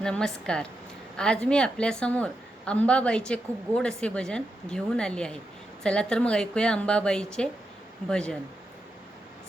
नमस्कार. आज मी आपल्यासमोर अंबाबाईचे खूप गोड असे भजन घेऊन आले आहे. चला तर मग ऐकूया अंबाबाईचे भजन.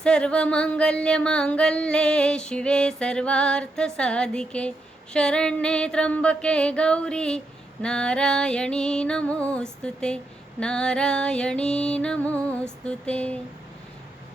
सर्व मांगल्य मांगल्ये शिवे सर्वार्थ साधिके. शरण्ये त्र्यंबके गौरी नारायणी नमोस्तुते नारायणी नमोस्तुते.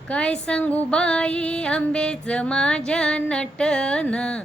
काय सांगू बाई आंबेच माझ्या नटना.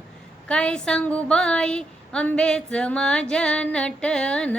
काय सांगू बाई? आंबेच माझ्या नटन.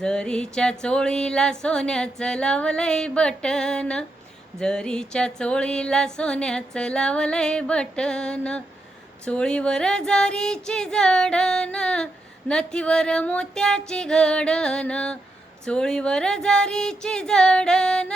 जरीच्या चोळीला सोन्याचं लावलंय बटन. जरीच्या चोळीला सोन्याचं लावलंय बटन. चोळीवर जरीची जडन नथीवर मोत्याची घडन चोळीवर जरीची जडन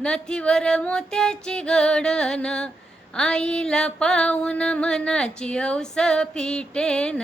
नथीवर मोत्याची घडन आईला पाहून मनाची हौस फिटेन.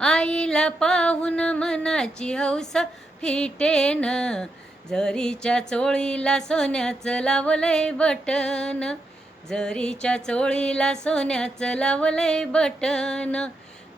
आईला पाहून मनाची हौस फिटेन. जरीच्या चोळीला सोन्याचं लावलंय बटन. जरीच्या चोळीला सोन्याचं लावलंय बटन.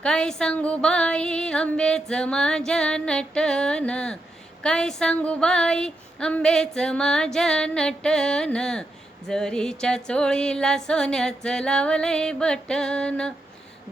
काय सांगू बाई आंबेच माझ्या नटन. काय सांगू बाई आंबेच माझ्या नटन. जरीच्या चोळीला सोन्याचं लावलंय बटन.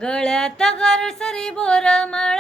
गळ्यात गरसरी बोर माळ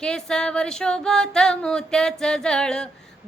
केसावर शोभत मोत्याचं जाळ.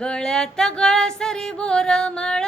गळ्यात गळसरी बोर माळ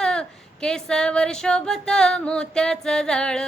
केसावर शोभत मोत्याचं जाळ.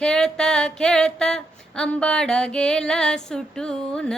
खेळता खेळता अंबाडा गेला सुटून.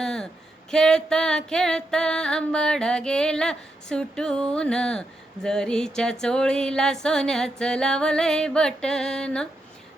खेळता खेळता आंबाडा गेला सुटून. जरीच्या चोळीला सोन्याचं लावलंय बटन.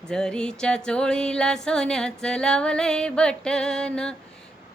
जरीच्या चोळीला सोन्याचं लावलंय बटन.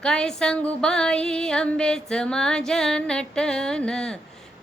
काय सांगू बाई आंबेच माझ्या नटन.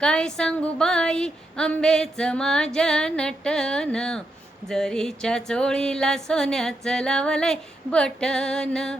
काय सांगू बाई आंबेच माझ्या नटन. जरीच्या चोळीला सोन्याचं लावलंय बटन.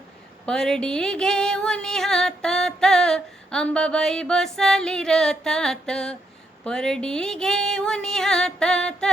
परडी घेऊन हातात अंबाबाई बसली रथात. परडी घेऊन हातात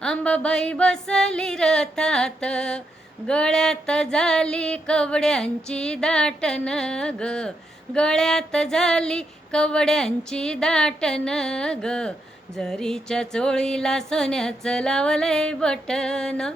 अंबाबाई बसली रथात. गळ्यात झाली कवड्यांची दाटन ग. गळ्यात झाली कवड्यांची दाटन ग. जरीच्या चोळीला सोन्याचं लावलंय बटन.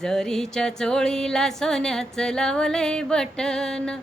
जरीच्या चोळीला सोन्याचं लावलंय बटन.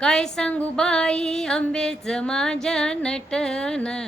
काय सांगू बाई आंबेच माझ्या नटन.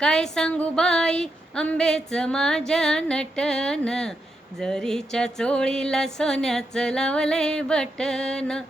काय सांगू बाई आंबेच माझ्या नटन. जरीच्या चोळीला सोन्याचं लावलंय बटन.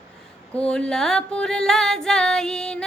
कोल्हापूरला जाईन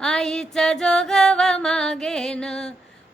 आईचा जोगवा मागेन.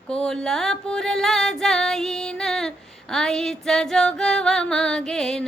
कोल्हापूरला जाईन आईचा जोगवा मागेन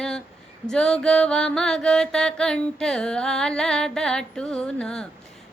जोगवा मागता कंठ आला दाटून.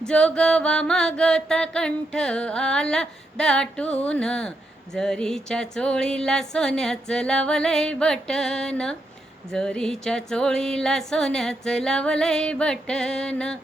जोगवा मागता कंठ आला दाटून. जरीच्या चोळीला सोन्याचं लावलंय बटन जरीच्या चोळीला सोन्याचं लावलंय बटन.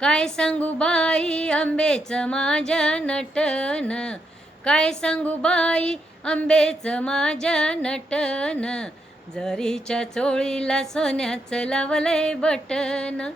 काय सांगू बाई आंबेचं माझ्या नटन काय सांगू बाई? आंबेच माझ्या नटन. जरीच्या चोळीला सोन्याचं लावलंय बटन.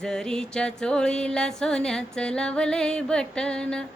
जरीच्या चोळीला सोन्याचं लावलंय बटन.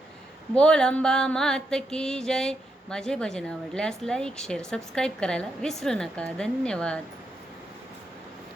बोल अंबा मात की जय. माझे भजन आवडल्यास लाईक शेअर सबस्क्राईब करायला विसरू नका. धन्यवाद.